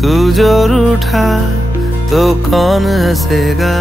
तू जो रूठा तो कौन हंसेगा?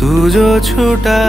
तू जो छूटा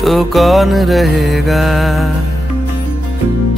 तो कौन रहेगा?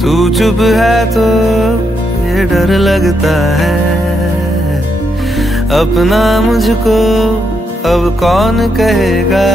तू चुप है तो ये डर लगता है। अपना मुझको अब कौन कहेगा?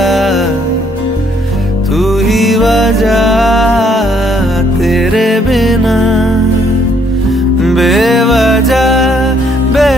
तू ही वजह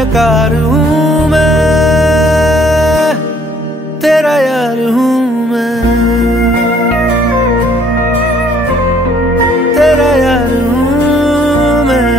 बेकार हूँ मैं तेरा यार हूँ मैं तेरा यार हूँ मैं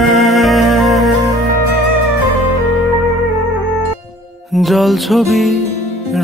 জল ছবি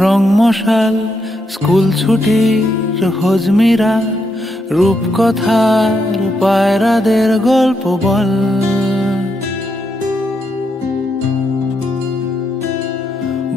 রং মশাল স্কুল ছুটির হজমিরা রূপকথার পায়রাদের গল্প বল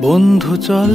বন্ধু চল।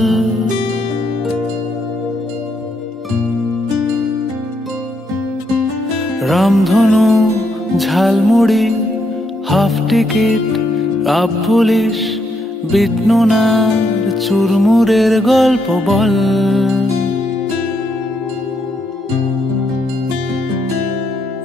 রামধনু ঝালমুড়ি হাফ টিকিট আপ পুলিশ বিটনুনার চুরমুরের গল্প বল।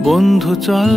বন্ধু চল।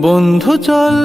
বন্ধু চল।